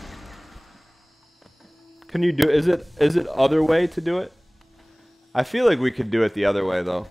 Can you do is it is it other way to do it? I feel like we could do it the other way though.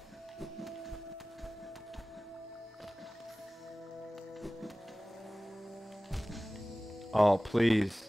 Oh, please.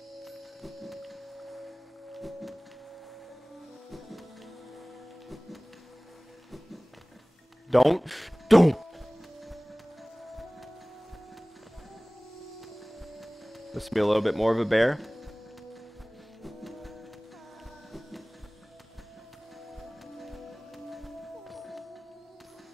Don't. Don't. This be a little bit more of a bear.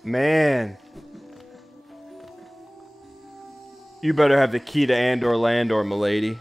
Man. You better have the key to Andor Landor, milady.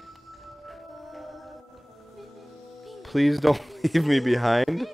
Please don't leave me behind.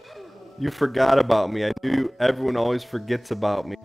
You forgot about me. I knew everyone always forgets about me.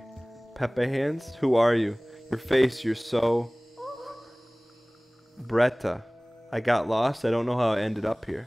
Pepe Hands, who are you? Your face, you're so... Bretta. I got lost. I don't know how I ended up here.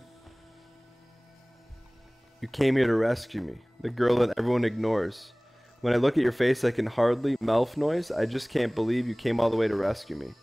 You came here to rescue me. The girl that everyone ignores. When I look at your face, I can hardly mouth noise. I just can't believe you came all the way to rescue me.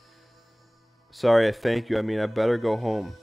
Sorry, I thank you. I mean, I better go home.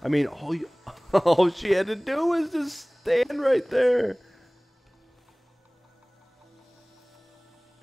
I mean, all you, all she had to do was just stand right there.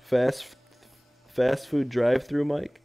Fast, fast food drive-through, Mike.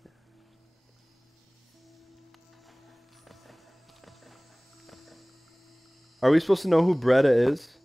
Are we supposed to know who Bretta is?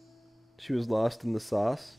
She was lost in the sauce.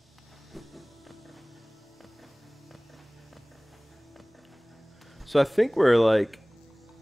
So I think we're like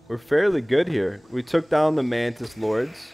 we're fairly good here. We took down the Mantis Lords.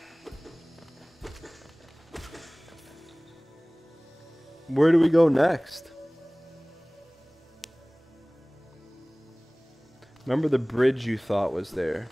Where do we go next? Remember the bridge you thought was there?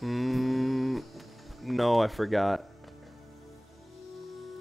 Hmm. No, I forgot.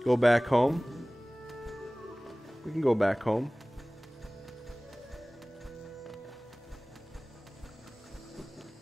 Go back home? We can go back home.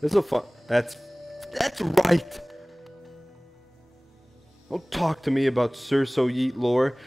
This is fun. That's that's right. Don't talk to me about Sir-So Yeet lore.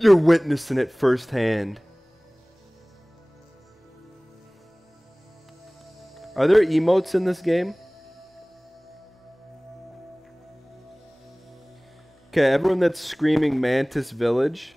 You're witnessing it firsthand. Are there emotes in this game? Okay, everyone that's screaming Mantis Village.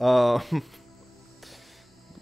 Um.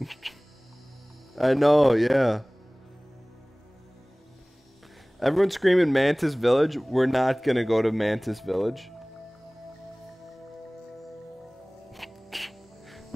I know, yeah. Everyone screaming Mantis Village. We're not gonna go to Mantis Village.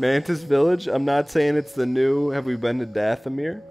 Mantis Village? I'm not saying it's the new. Have we been to Dathomir?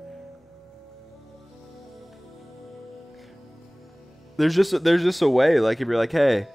There's just a, there's just a way. Like if you're like, hey,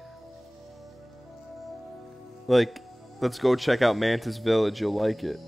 like, let's go check out Mantis Village. You'll like it.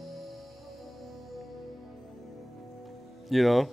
You know?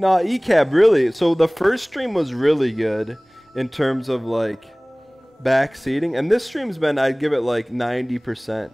Nah, ECAB really. So the first stream was really good in terms of like back seating, and this stream's been I'd give it like ninety percent.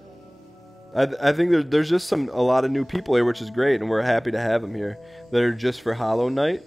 I I think there's there's just some a lot of new people here, which is great, and we're happy to have them here that are just for Hollow Knight,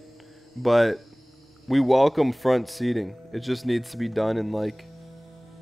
but we welcome front seating. It just needs to be done in like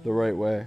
the right way.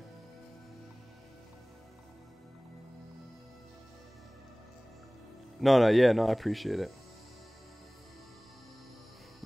No, no, yeah, no, I appreciate it.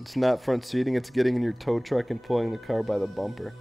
It's not front seating, it's getting in your tow truck and pulling the car by the bumper.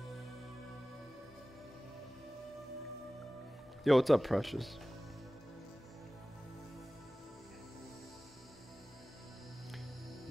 Yo, what's up, Precious?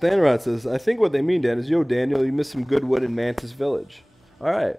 Thanrod says, I think what they mean, Dan, is, yo, Daniel, you missed some good wood in Mantis Village. All right.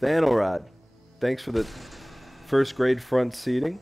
Thanorod, thanks for the First grade front seating.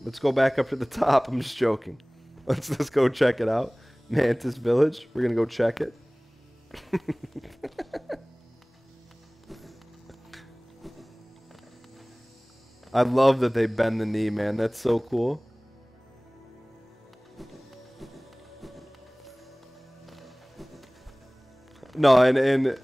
Let's go back up to the top. I'm just joking. Let's let's go check it out. Mantis Village. We're gonna go check it. I love that they bend the knee, man. That's so cool. No, and and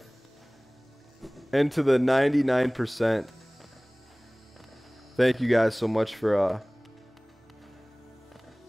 and to the 99%. Thank you guys so much for uh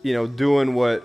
you know, doing what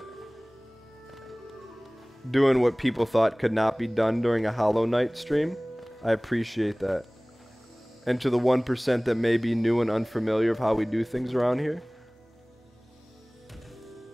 doing what people thought could not be done during a Hollow Knight stream. I appreciate that. And to the 1% that may be new and unfamiliar of how we do things around here,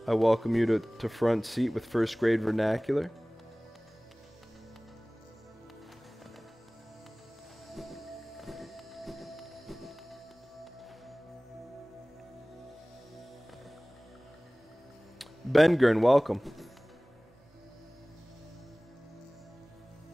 I welcome you to, to front seat with first grade vernacular. Ben Gurn, welcome.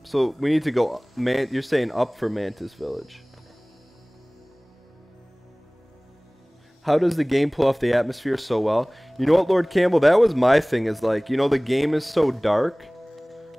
So we need to go. Man, you're saying up for Mantis Village. How does the game pull off the atmosphere so well? You know what, Lord Campbell? That was my thing. Is like, you know, the game is so dark,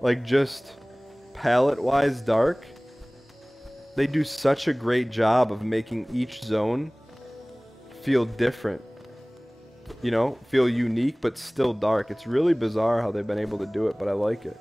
like just palette-wise dark. They do such a great job of making each zone feel different you know, feel unique but still dark. It's really bizarre how they've been able to do it, but I like it.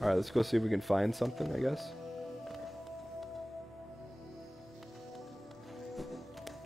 Alright, let's go see if we can find something, I guess.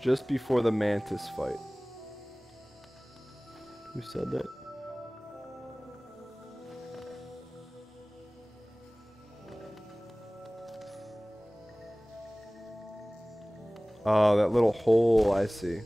Just before the Mantis fight. Who said that? Oh, that little hole, I see.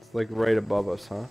It's like right above us, huh?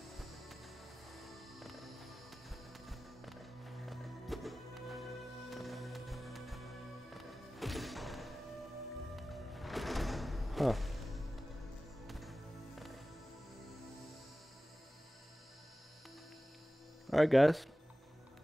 Guys.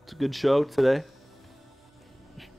It's a good show today.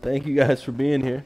Thank you guys for being here.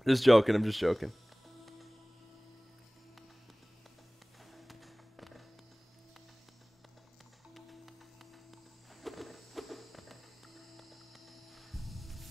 just joking, I'm just joking.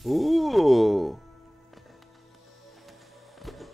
Ooh.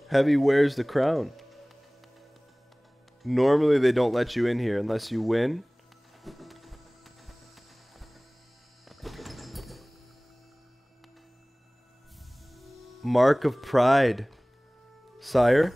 Heavy wears the crown. Normally they don't let you in here unless you win. Mark of pride, sire.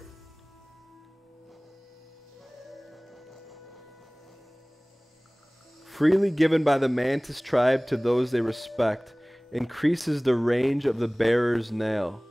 Freely given by the Mantis tribe to those they respect, increases the range of the bearer's nail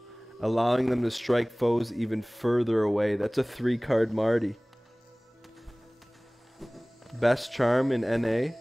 allowing them to strike foes even further away. That's a three card Marty. Best charm in NA.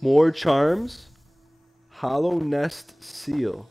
More charms. Hallownest Seal.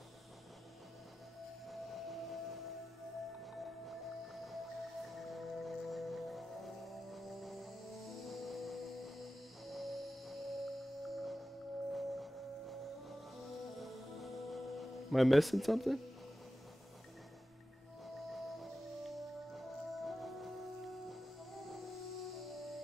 Am I missing something?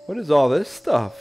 What is all this stuff?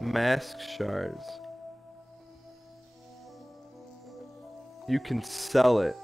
Mask shards. You can sell it.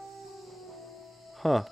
Huh.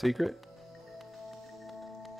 Secret?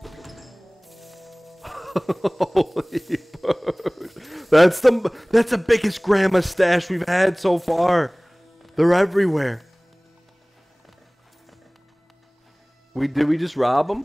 Holy That's the that's the biggest grandma stash we've had so far. They're everywhere. We did we just rob them?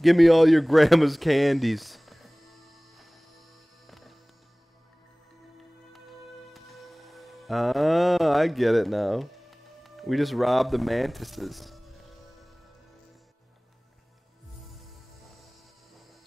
Give me all your grandma's candies. Ah, I get it now. We just robbed the mantises.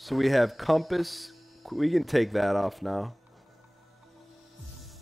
So we have compass. We can take that off now.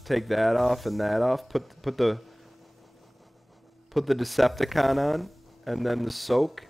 Take that off and that off. Put put the put the Decepticon on, and then the soak.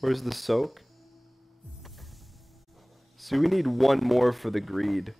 Where's the soak? See, we need one more for the greed.